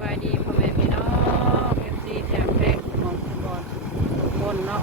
บายดีพ่อแม่พี่น้องเอฟซีแถมแพงมองสมบอลทุกคนเนาะ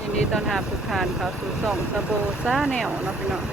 ยินดีต้อนรับทุกท่านเข้าสู่ส่องสะโบซ่าแนวเนาะพี่น้อง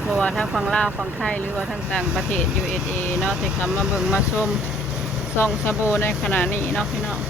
เพราะว่าทั้งฝั่งลาวฝั่งไทยหรือว่าทั้งต่างประเทศ USA เนาะที่คำมาเบิ่งมาชมส่องสะโบในขณะนี้เนาะพี่น้อง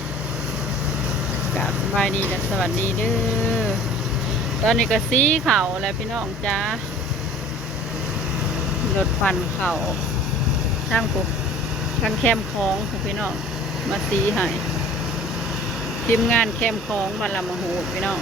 กราบสบายดีและสวัสดีเด้อตอนนี้ก็ซีเข่าแล้วพี่น้องจ้ารถฟันเข่า ทางปุ๊บทางแคมคลองของพี่น้องมาสีให้ทีมงานแคมคลองบันละมโหดพี่น้อง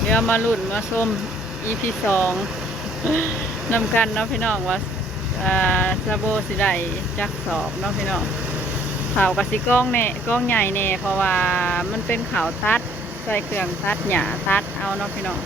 เดี๋ยวมาลุ่นมาส้ม EP สองนำกันเนาะพี่น้องว่าซาโบสิไดจักสอบเนาะพี่น้องข่าวกับสิกล้องแน่กล้องใหญ่แน่เพราะว่ามันเป็นข่าวตัดใส่เครื่องตัดหยาตัดเอาเนาะพี่น้อง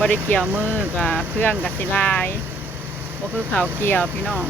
บริเกี่ยวมือกับเครื่องกับสิลาย ก็คือข่าวเกี่ยวพี่น้อง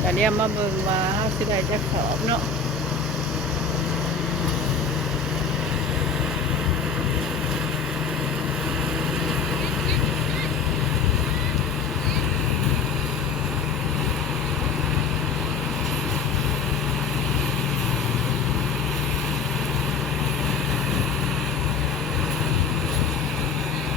แต่เรียกมาเบิ่งว่าเฮาสิได้จักสอบเนาะ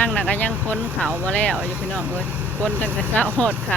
นั่งน่ะก็ยังค้นเขาบ่แล้วอยู่พี่น้องเอ้ยค้นตั้งแต่เช้าโหดค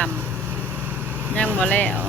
ำยังบ่แล้ว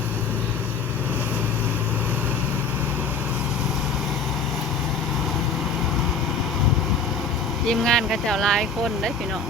ทีมงานก็เจ้าหลายคนได้พี่น้อง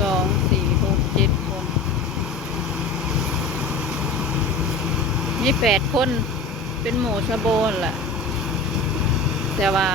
สองสี่หกเจ็ดคน มีแปดคนเป็นหมูสะโบนแหละแต่ว่า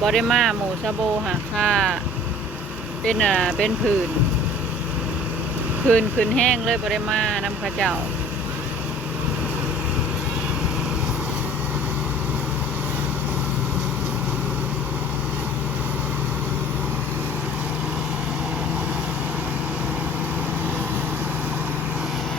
บอด้มาหมูสะโบหาค่า เป็นอ่าเป็นผื่นผื่นขึ้นแห้งเลยบริมาน้ำข้าเจ้า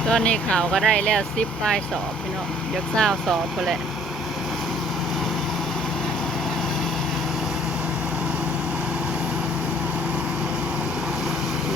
ตอนนี้ข่าวก็ได้แล้วซิปปลายสอบพี่น้องยกเศร้าสอบไปแหละ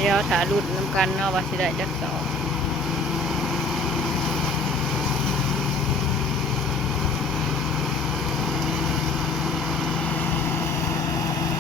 ดี๋ยวถารุ่นน้ำกันเนาะว่าสิได้จักสอง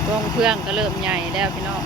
กองเพื่องก็เริ่มใหญ่แล้วพี่น้อง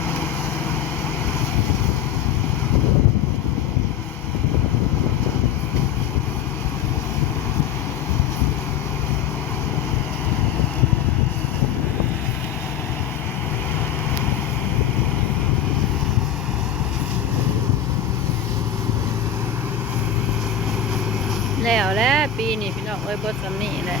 แล้วแหล้วปี น้องเอ้ยบดสำนี่แหละ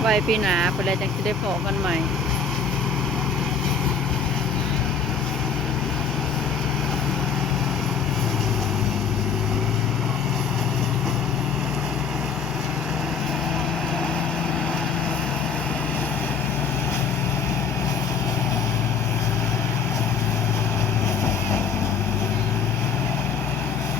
ไว้พี่หนาไปแล้วจังสิได้พอกันใหม่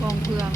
กองเพือง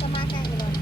จะมาแข่งกันเลย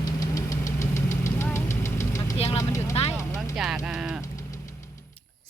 มักเทียงเรามันอยู่ใต้หลังจากอ่า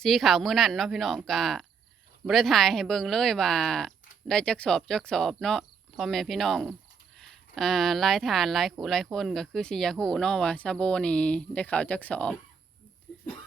สีขาวมือนั่นเนาะพี่น้องกะบริทายให้เบิ่งเลยว่าได้จักสอบจักสอบเนาะพ่อแม่พี่น้องอ่าลายฐานลายขู่ลายคนก็คือสิอยากหูเนาะว่าซาโบนี่ได้ข่าวจักสอบ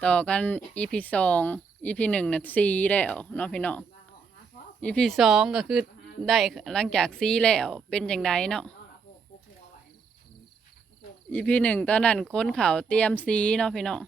ต่อกัน EP สอง EP หนึ่งน่ะสีแล้วเนาะพี่น้อง EP สองก็คือได้หลังจากซีแล้วเป็นจังไดเนาะอีพีหนึ่งตอนนั้นค้นเขาวเตรียมซีเนาะพี่เนาะ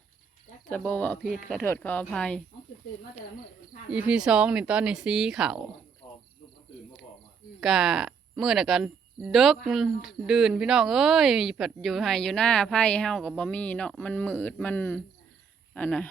จะบอกว่าผิดขอโทษขออภัยอีพีสองนี่ตอนนี้ซีเขากะเมื่อน่ะกันเด็กดื่นพี่น้องเอ้ยผัดอยู่ให้อยู่หน้าไพ่เฮากับบ่มีเนาะมันมืดมันอันน่ะ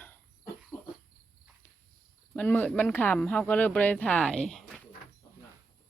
มันมืดมันขำเฮาก็เลยบริถ่าย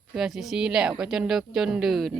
เพื่อสิซีแล้วก็จนเดึกจนดื่น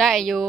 ได้อยู่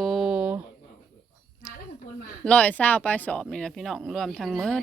ร้อยเศร้าปลายสอบนี่แหละพี่น้องรวมทั้งมืด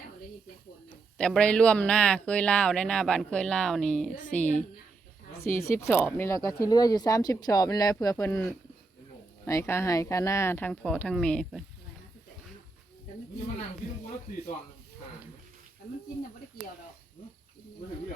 แต่บริรวมหน้าเคยเล่าได้หน้าบ้านเคยเล่านี่สี่สี่สิบสอบนี่แหละก็ที่เลืออยู่สามสิบสอบนี่แหละเพื่อเพิ่นให้ค่าให้ค่าหน้าทั้งพอทั้งเมย์เพิ่นนี่มันนั่งกินกูแล้วสี่ตอนห่ามันกินน่ะบ่ได้เกี่ยวดอกไม่ถึงง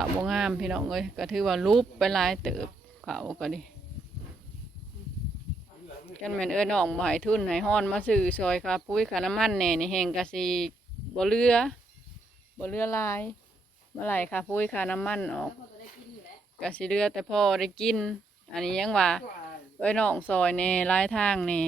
าบ่งามพี่น้องเอ้ยก็ถือว่ารูปไปลายเติบเขาวก็ดิ กันแม่นเอิ้นน้องบ่ให้ทุนให้ฮ้อนมาซื้อซอยค่าปุ๋ยค่าน้ำมันแหน่นี่แฮงก็สิบ่เหลือบ่เหลือหลายเมื่อไหร่ค่าปุ๋ยค่าน้ำมันออกก็สิเหลือแต่พอได้กิน อันนี้ยังว่าเอ้ยน้องซอยแหน่หลายทางแหน่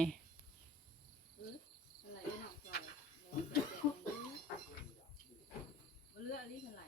ไรน้อยบ่ลอกอันนี้เท่าไหร่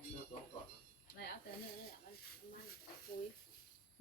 อะไรเนี่ย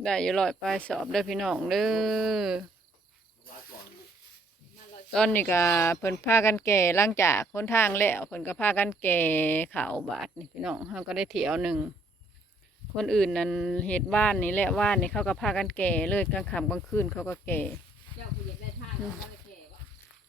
ได้อยู่ร้อยปลายสอบเด้พี่น้องเด้อ ตอนนี้ก็เพิ่นพากันแก่หลังจากคนทางแล้วเพิ่นก็พากันแก่เขาวบาทนี่พี่น้องเขาก็ได้เที่ยวหนึ่งคนอื่นนั่นเหตุบ้านนี่แหละว่านนี่เขาก็พากันแก่เลยกลางค่ำกลางคืนเขาก็แก่เจ้าผู้อยากได้ทางเขาบ่ได้แก่ว่า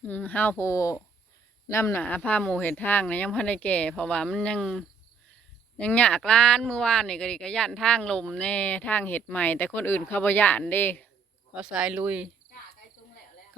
อืมห้าวโพน้ำหนาผ้าหมูเห็ดทางนะยังพันได้แก่ เพราะว่ามันยัง ยังยากล้านเมื่อวานนี่ก็ดีก็ย่านทางลมแน่ทางเห็ดใหม่ แต่คนอื่นเขาบ่ย่านเด้เขาสายลุยจ้าได้ต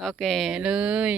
รงแล้วแล้วเขาแก่เลย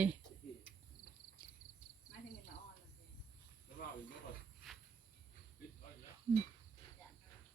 มาถึงเป็นละ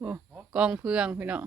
อ่อนกองเพื่องพี่น้อง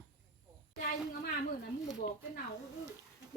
ใจมึงเอามามื้อนั้นมึงบ่บอกเป็นเน่าอื้อ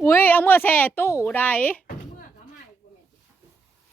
อุ้ยเอาเมื่อแส่ตู้ใดเมื่อก็มาอีกบ่แม่น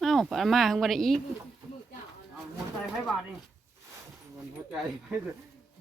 เอ้าปามาขึ้นมาได้อีก มื้อเจ้าเอาเอานะหัวใจไฟบาดนี่มันหัวใจไฟ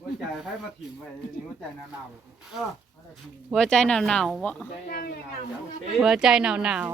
หัวใจไฟมาถิ่มไว้นี่หัวใจหนาวๆเออเอาได้ถิ่มหัวใจหนาวหนาวๆวะหัวใจหนาวๆโอเคหัวใจหนาวหนาว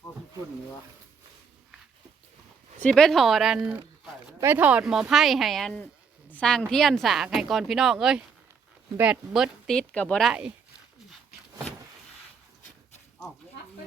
เอาขึ้นเลยวะๆสิไปถอดอันไปแล้วไปถอดหมอไพ่ให้อันสร้างเทียนสากให้ก่อนพี่น้องเอ้ยแบตเบิดติดกับบ่ได้เอ้า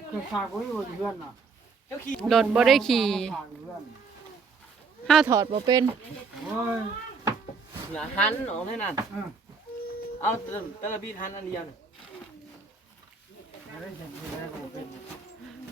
เครื่องฝากไว้อยู่เพื่อนน่ะรถบ่ได้ขี่ ห้าวถอดบ่เป็นโอ้ยหนาหันออกให้นั่นเออเอาแต่ละแต่ละบีดหันอันเดียวน่ะไม่ได้เห็นไม่ได้ก็เป็น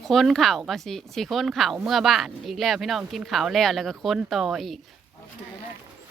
ค้นเข่าก็สิสิค้นเข่าเมื่อบ้านอีกแล้วพี่น้องกินข้าวแล้วแล้วก็ค้นต่ออีก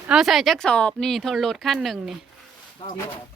เอาใส่จักสอบนี่ทนรถขั้นหนึ่งนี่เก้าขอบ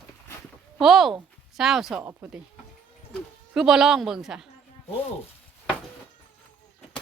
โอ้เศร้าสอบพอดีคือบ่ล่องเบิ่งซะโอ้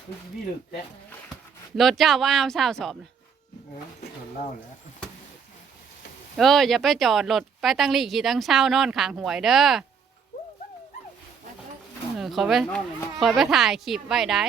คือบีดึกแต่ รถเจ้าว่าเอาเศร้าสอบนะเออส่วนเล่าแล้วเอออย่าไปจอดรถไปตั้งลี่ขี่ตั้งเช้านอนขางหวยเด้อเออขอไปนอนเลยเนาะขอไปถ่ายคลิปไว้ได้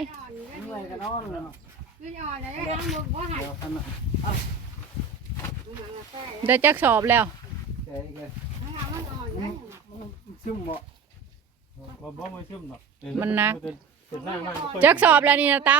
เหนื่อยก็นอนเลยเนาะไม่อ่อนเลยนะมึงว่าหายเดี๋ยวคันน่ะได้จักสอบแล้ว ใจอีกเลยมันอ่อนเลยซึมบ่บ่บ่ไม่ซึมหรอกมันหนักเป็นหน้ามันจักสอบแล้วนี่นะเต้า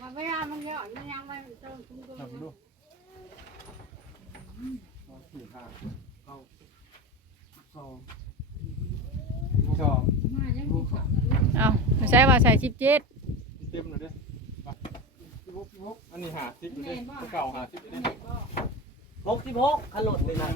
มันไม่อ่อนมันอ่อนมันยังไม่เติมคุ้มจับดูสองสี่ห้าเอาสองสองมายังมีของกันลูกเอาไม่ใช่ว่าใส่ชิปเจ็ดเต็มเลยเด้มุกมุกอันนี้หาซิปเลยเก่าหาซิปเลยแม่บ่หกสิบหกขันรถเลยนะ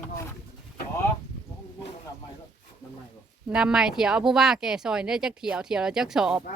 อ๋อมุกทำใหม่แล้วมันไม่บ่นำไม้เถียวเอาผู้ว่าแกซอยได้จักเถียวเถียวแล้วจักสอบ ไป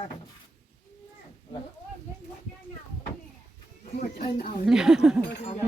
หัวใจหนาว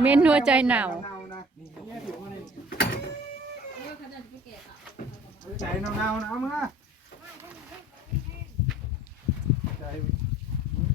เม้นหัวใจหนาวนะเนี่ยถือว่านี่เออเขาจะไปแก่ต่อหัวใจหนาวๆนะเอามาใจ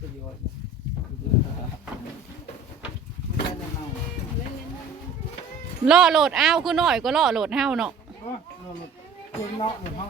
ประโยชน์หัวใจหนาวล่อโหลดอ้าวคือน้อยก็ล่อโหลดเฮาเนาะๆโอ้ยเราเก่งเนา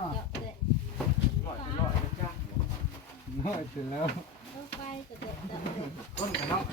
ะ ต้นกระเนาะ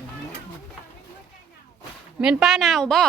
เมนป้าหนาวบ่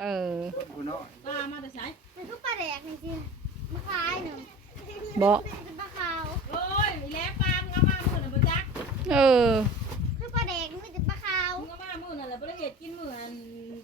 เออต้นกระเนาะปลามาแต่ใช้มันก็ปลาแดกนี่สิมะขายหนึ่งบ่เป็นปลาขาวโอ้ยมีแล้วปลามึงเอามามือน่ะบ่จักเออคือปลาแดกนี่เป็นปลาขาวมึงเอามามือน่ะแหละบ่ได้เฮ็ดกินมื้ออัน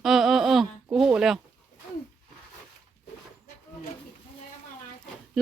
เออเออเออกูหูแล้ว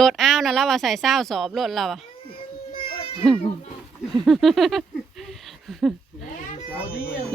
รถอ้าวนะเราว่าใส่เศร้าสอบรถเราอะเอาดีอะ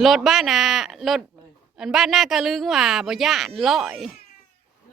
รถบ้านอะรถอันบ้านหน้ากระลึงว่าบ่ย่านลอย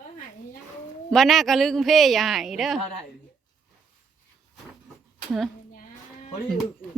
ร้อยหายยังรู้บ้านหน้ากระลึงเพ่อย่าใหายเด้อเอาได้ดิเนี่ยเอาดิ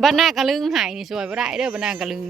บ้านหน้ากระลึงใหายนี่สวยบ่ได้เด้อบ้านหน้ากระลึง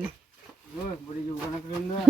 เอ้ยบ่ได้อยู่กันนักเรียนเด้อ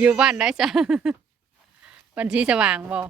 อยู่บ้านได้จ้ะบ้านสีสว่างบ่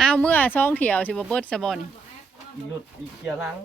อ้าวเมื่อช่องเถียวสิบ่เบิดซะบ่นี่อีหลุดอีเกียร์ล้าง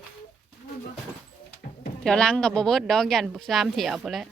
เถียวหลังกับบ่เบิดดอกยันสามเถียวพุ่นแหล้ว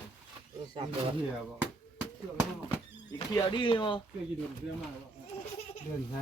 สับเดี๋ยวบ่อีเกียร์ดีเนาะเคยกินโดนเสื้อมาบอกเดินไส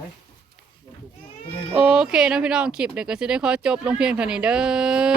โอเคนะพี่น้องคลิปเดี๋ยวก็สิได้ขอจบลงเพียงเท่านี้เด้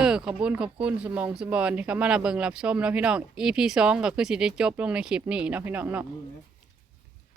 อขอบคุณขอบคุณสมองสบอนที่เข้ามารับเบิ่งรับชมเนาะพี่น้อง EP สองก็คือสิได้จบลงในคลิปนี้เนาะพี่น้องเนาะ นี่นะ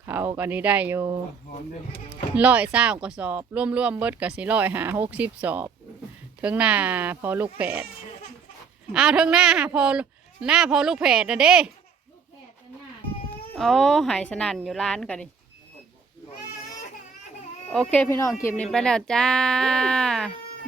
เขาก็นี้ได้อยู่หอมเด้ร้อยเศร้าก็สอบร่วมร่วมๆเบิดก็สิร้อยหาหกสิบสอบถึงหน้าพอลูกแผดอ้าวถึงหน้าพอหน้าพอลูกแผดนะเด้โอ้หายสนั่นอยู่ร้านก็ดิโอเคพี่น้องคลิปนี้ไปแล้วจ้า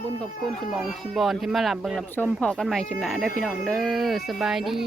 บุญขอบคุณสมองสบอนที่มาหลับเบิ่งหลับชมพอกันใหม่คลิปหน้าได้อพี่น้องเด้อสบายดี